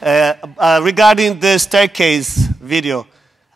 Uh, uh, regarding the staircase video,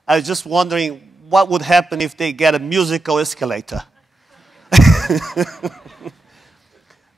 I was just wondering what would happen if they get a musical escalator.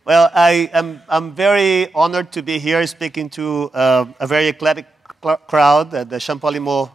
well, I am I'm very honored to be here speaking to uh, a very eclectic cl- crowd at the Champalimaud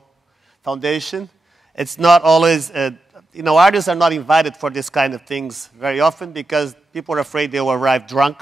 Foundation. It's not always, uh, you know, artists are not invited for this kind of things very often because people are afraid they will arrive drunk.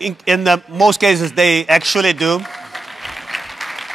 In, in the, most cases, they actually do.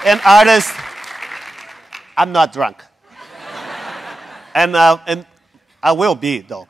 And artists, I'm not drunk. and, uh, and I will be, though.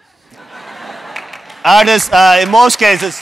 artists, uh, in most cases,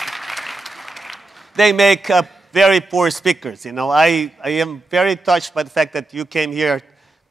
they make uh, very poor speakers. You know, I, I am very touched by the fact that you came here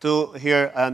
to hear, uh,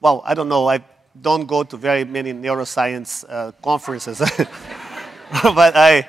well, I don't know, I don't go to very many neuroscience uh, conferences, but I,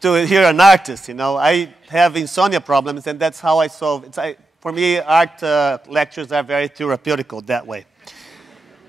to hear an artist, you know, I have insomnia problems, and that's how I solve it. I, for me, art uh, lectures are very therapeutical that way.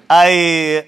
I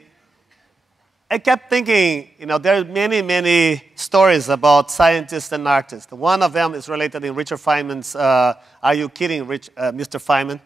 I kept thinking, you know, there are many, many stories about scientists and artists. One of them is related in Richard Feynman's uh, Are You Kidding, Rich, uh, Mr. Feynman?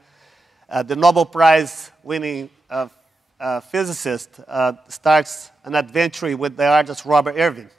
Uh, the Nobel Prize winning uh, uh, physicist uh, starts an adventure with the artist Robert Irving.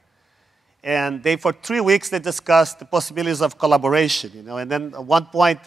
And they, for three weeks, they discussed the possibilities of collaboration, you know. And then at one point,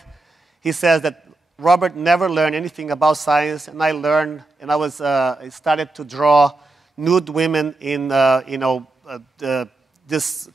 he says that Robert never learned anything about science, and I learned, and I was, I started to draw nude women in, uh, you know, uh, this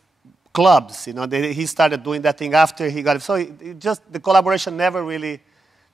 clubs. You know, they, he started doing that thing after he got it. So it just the collaboration never really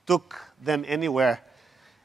took them anywhere.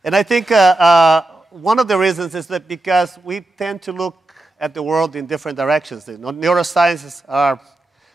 And I think uh, uh, one of the reasons is that because we tend to look at the world in different directions. You neuroscientists are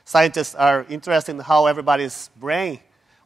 scientists are interested in how everybody's brain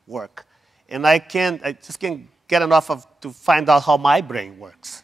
work, and I can't. I just can't get enough of to find out how my brain works.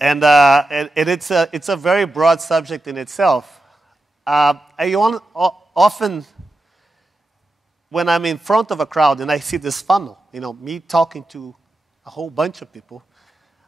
And, uh, and, and, it's, a, it's a very broad subject in itself. Uh, I on, often, when I'm in front of a crowd and I see this funnel, you know, me talking to a whole bunch of people,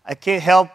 I can't help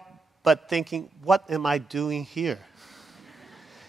but thinking, what am I doing here?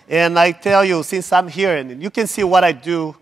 And I tell you, since I'm here, and you can see what I do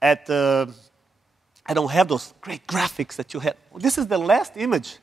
at the, I don't have those great graphics that you had. This is the last image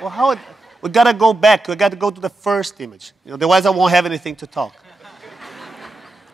well, how? It, we gotta go back. We gotta go to the first image. You know, otherwise, I won't have anything to talk.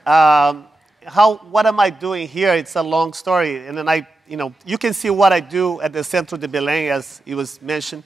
Um, how? What am I doing here? It's a long story, and then I, you know, you can see what I do at the Centro de Belém, as it was mentioned,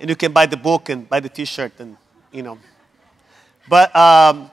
and you can buy the book and buy the T-shirt, and you know. But um,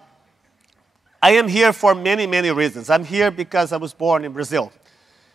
I am here for many, many reasons. I'm here because I was born in Brazil.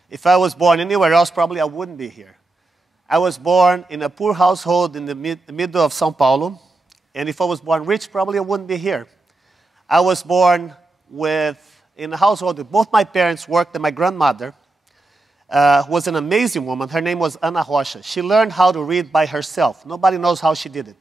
If I was born anywhere else, probably I wouldn't be here. I was born in a poor household in the, mid, middle of Sao Paulo. And if I was born rich, probably I wouldn't be here. I was born with, in a household with both my parents worked and my grandmother uh, was an amazing woman. Her name was Ana Rocha. She learned how to read by herself. Nobody knows how she did it.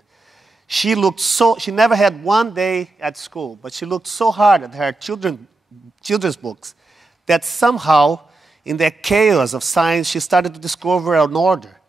She looked so, she never had one day at school, but she looked so hard at her children, children's books that somehow, in the chaos of science, she started to discover an order.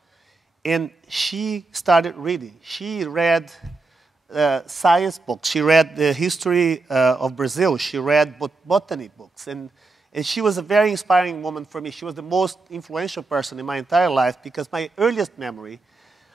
And she started reading. She read uh, science books. She read the history uh, of Brazil. She read bot- botany books. And, and she was a very inspiring woman for me. She was the most influential person in my entire life because my earliest memory,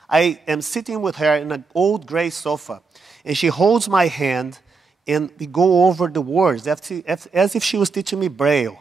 I am sitting with her in an old gray sofa. And she holds my hand and we go over the words as if she was teaching me Braille.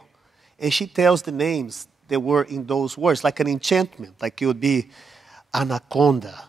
And she tells the names that were in those words, like an enchantment, like it would be anaconda,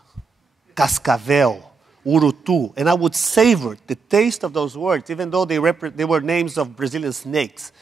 cascavel, urutu, and I would savor the taste of those words, even though they, they were names of Brazilian snakes.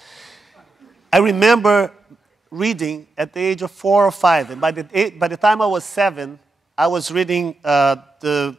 I remember reading at the age of four or five, and by the, by the time I was seven, I was reading uh, the,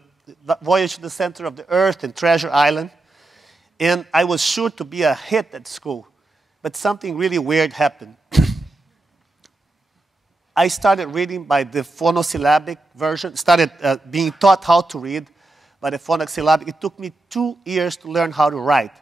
Voyage to the Center of the Earth and Treasure Island, and I was sure to be a hit at school. But something really weird happened. I started reading by the phonosyllabic version, started uh, being taught how to read by the phonosyllabic. It took me two years to learn how to write.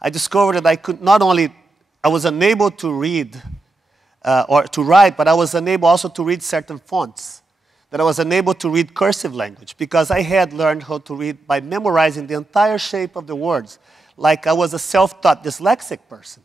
I discovered that I could not only, I was unable to read uh, or to write, but I was unable also to read certain fonts. That I was unable to read cursive language because I had learned how to read by memorizing the entire shape of the words, like I was a self taught dyslexic person.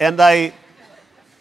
And I,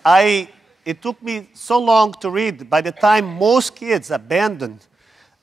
I, it took me so long to read. By the time most kids abandoned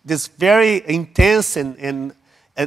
this very intense and, and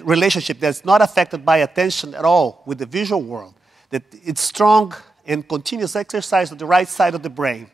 relationship that's not affected by attention at all with the visual world, that it's strong and continuous exercise of the right side of the brain.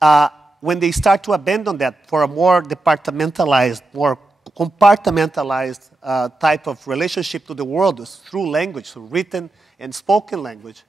Uh, when they start to abandon that for a more departmentalized, more compartmentalized uh, type of relationship to the world through language, through written and spoken language,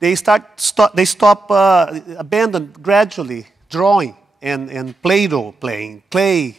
they start stop, they stop uh, abandon gradually drawing and, and Play-Doh playing, clay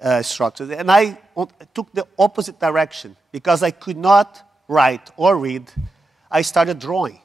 uh, structures. And I took the opposite direction because I could not write or read. I started drawing.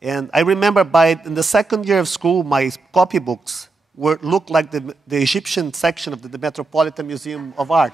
And I remember by in the second year of school, my copybooks were, looked like the, the Egyptian section of the, the Metropolitan Museum of Art.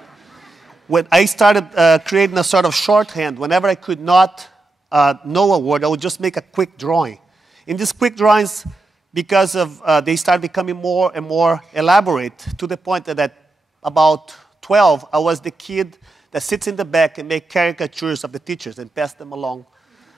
When I started uh, creating a sort of shorthand, whenever I could not uh, know a word, I would just make a quick drawing. In these quick drawings, because of uh, they started becoming more and more elaborate to the point that at about 12, I was the kid that sits in the back and make caricatures of the teachers and pass them along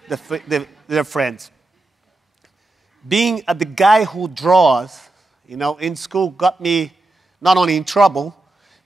the, the, their friends being the guy who draws, you know, in school got me not only in trouble,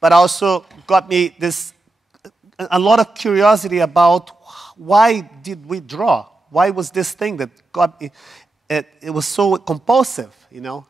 but also got me this a lot of curiosity about why did we draw? Why was this thing that got me? It, it was so compulsive, you know.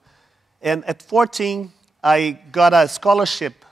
And at 14, I got a scholarship.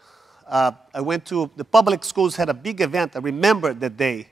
Uh, I went to the public schools had a big event. I remember that day,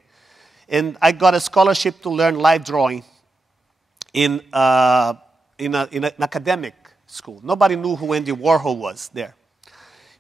and I got a scholarship to learn live drawing in, uh, in, a, in an academic school. Nobody knew who Andy Warhol was there.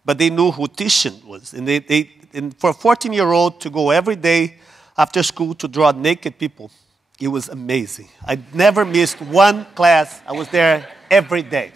But they knew who Titian was. And, they, they, and for a 14 year old to go every day after school to draw naked people, it was amazing. I never missed one class, I was there every day.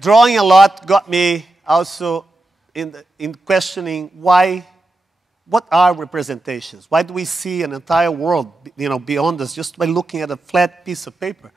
Drawing a lot got me also in, in questioning why what are representations? Why do we see an entire world you know, beyond us just by looking at a flat piece of paper?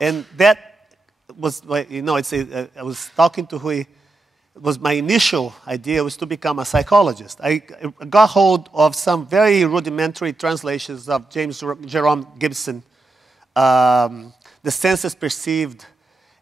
And that was, you know, it's a, uh, I was talking to Hui, it was my initial idea was to become a psychologist. I got hold of some very rudimentary translations of James Jerome Gibson, um, The Senses Perceived,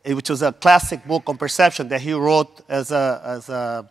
eh, which was a classic book on perception that he wrote as a, as a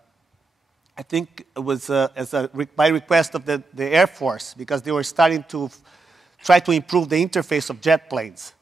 I think it was uh, as a, by request of the, the Air Force because they were starting to try to improve the interface of jet planes.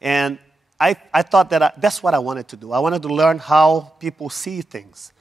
And I, I thought that I, that's what I wanted to do. I wanted to learn how people see things.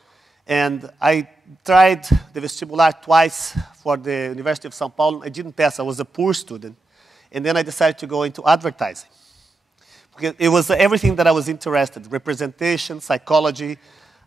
And I tried the vestibular twice for the University of Sao Paulo. I didn't pass, I was a poor student. And then I decided to go into advertising. Because it was everything that I was interested in representation, psychology.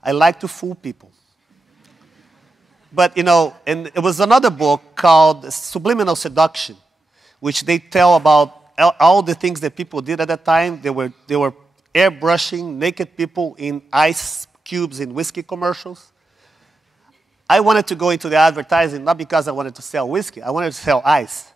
I like to fool people. But, you know, and it was another book called Subliminal Seduction, which they tell about all the things that people did at that time. They were, they were airbrushing naked people in ice cubes in whiskey commercials. I wanted to go into the advertising not because I wanted to sell whiskey, I wanted to sell ice.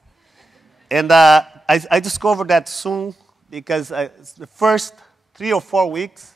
And uh, I, I, discovered that soon because I, the first three or four weeks,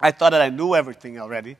I thought that I knew everything already.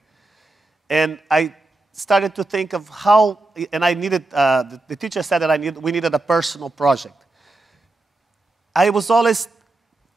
And I started to think of how, and I needed, uh, the, teacher said that I need, we needed a personal project. I was always,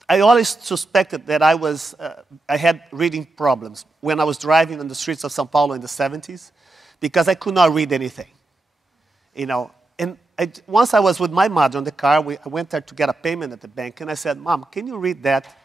I always suspected that I was, uh, I had reading problems when I was driving on the streets of Sao Paulo in the 70s because I could not read anything. You know, and I, once I was with my mother in the car, we, I went there to get a payment at the bank, and I said, Mom, can you read that?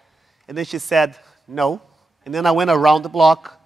And then she said, No. And then I went around the block,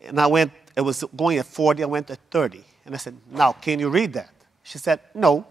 and I went it was going at 40, I went at 30. And I said, Now, can you read that? She said, No.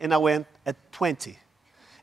And I went at 20.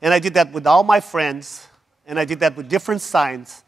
And I did that with all my friends, and I did that with different signs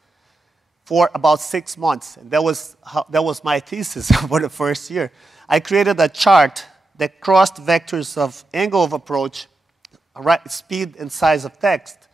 for about six months. And that was, how, that was my thesis for the first year. I created a chart that crossed vectors of angle of approach, right, speed, and size of text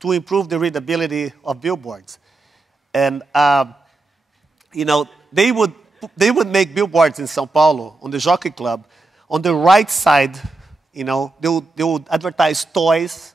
to improve the readability of billboards. And, uh, you know, they would they would make billboards in Sao Paulo on the Jockey Club. On the right side, you know, they would, they would advertise toys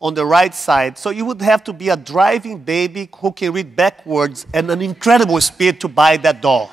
on the right side. So you would have to be a driving baby who can read backwards and an incredible speed to buy that doll.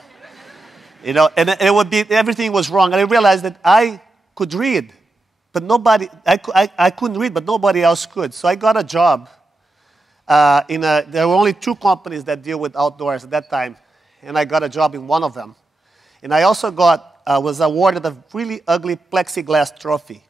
You know, and it would be, everything was wrong. And I realized that I could read, but nobody, I, I, I couldn't read, but nobody else could. So I got a job. Uh, in a, there were only two companies that deal with outdoors at that time, and I got a job in one of them. And I also got, uh, was awarded a really ugly plexiglass trophy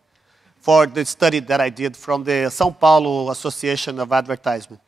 for the study that I did from the São Paulo Association of Advertisement.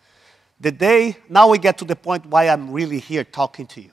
The day, now we get to the point why I'm really here talking to you.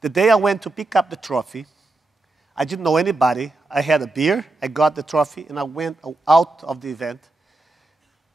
The day I went to pick up the trophy, I didn't know anybody. I had a beer, I got the trophy, and I went out of the event.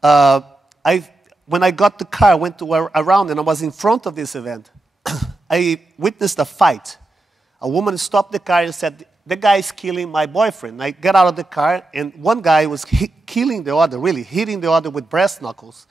Uh, I, when I got the car, I went to around and I was in front of this event. I witnessed a fight. A woman stopped the car and said, the guy is killing my boyfriend. I get out of the car, and one guy was killing the other, really, hitting the other with brass knuckles.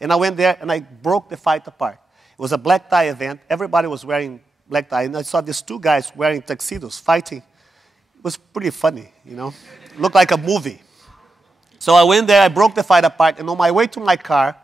And I went there and I broke the fight apart. It was a black tie event. Everybody was wearing black tie. And I saw these two guys wearing tuxedos fighting. It was pretty funny, you know? Looked like a movie. So I went there, I broke the fight apart, and on my way to my car,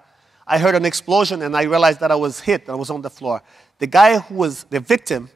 I heard an explosion and I realized that I was hit. I was on the floor. The guy who was the victim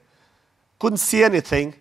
couldn't see anything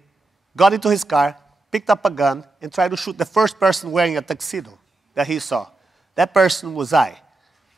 got into his car, picked up a gun, and tried to shoot the first person wearing a tuxedo that he saw. That person was I.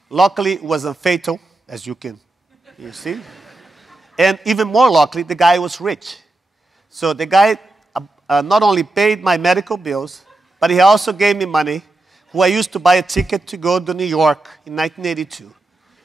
Luckily, it wasn't fatal, as you can you see. And even more luckily, the guy was rich. So the guy uh, uh, not only paid my medical bills, but he also gave me money, who I used to buy a ticket to go to New York in 1982.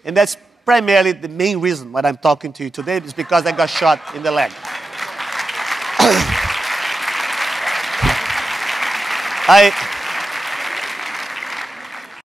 And that's primarily the main reason why I'm talking to you today, is because I got shot in the leg. I,